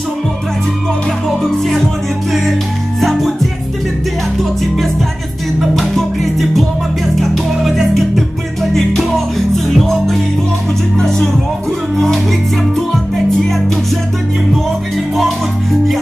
слышал много, тратить много, могут все, но не ты. Забудь текстами ты, а то тебе станет стыдно. Потом крест диплома, без которого, дескать, ты быдло никто. Сынок, но его жить на широкую ногу. И тем, кто опять нет, бюджета немного не могут.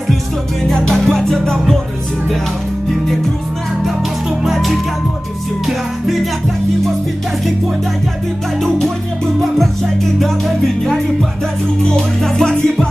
Слышу, что, меня так хватит давно навсегда И мне грустно от того, что мать экономит всегда. Меня так не воспитать легко, да я видать другой Не был. Попрощай, когда на меня не подать рукой. Назвать ебать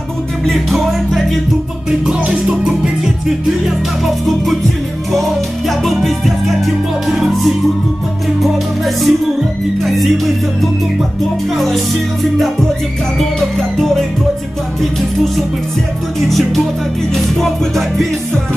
легко, это не тупо прикол. И чтоб купить ей цветы, я сдавал в скупку телефон. Я был пиздец, как и мог, секунду по три года носил урод некрасивый Зато тут потом холощил Всегда против канонов, которые против обид. И слушал бы всех, кто ничего так и не смог бы добиться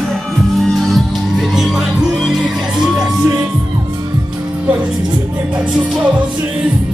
Ведь не могу и не хочу так жить Хоть чуть-чуть не почувствовал жизнь.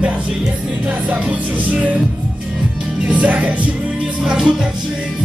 Даже если назовут чужим Не захочу смогу так жить.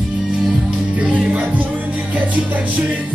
Не могу и не хочу так жить.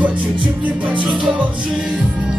Хоть чуть-чуть не почувствовал жизнь.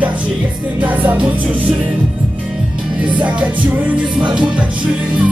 Даже если назовут чужим Не захочу и не смогу так жить.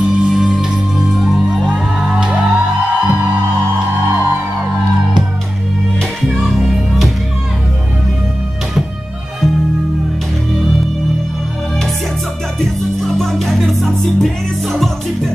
Сердцем добесен словам Я пересовал Теперь дал как лишь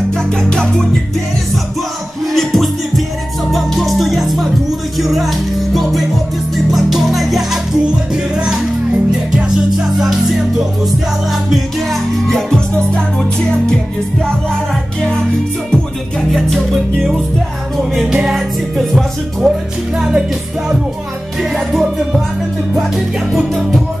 бы не пересовал И пусть не верится вам то, что я смогу нахерать Новый офисный платон, а я акула пера Мне кажется, совсем дом устал от меня. Я точно стану тем, кем не стала родня Все будет, как хотел бы, не устану. Менять И без ваших корочек на ноги стану. Я добиваемый, ты папин, я будто доме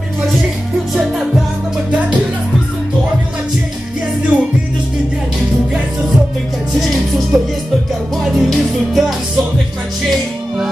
сонных ночей Все, что есть на кармане, результат. Сонных ночей. Могу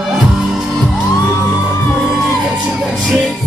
и не хочу так жить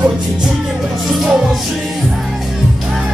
Хоть чуть-чуть не почувствовал жизнь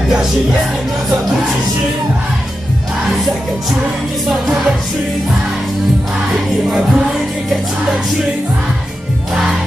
Даже если назову чужим Не захочу и не смогу так жить Я не могу и не хочу так жить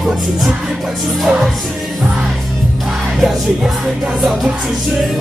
Хоть чуть-чуть не почувствовал жизнь Даже если назову чужим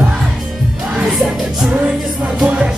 Не захочу и не смогу так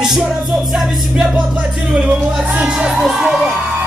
еще разок сами себе поаплодировали, вы молодцы, честное слово.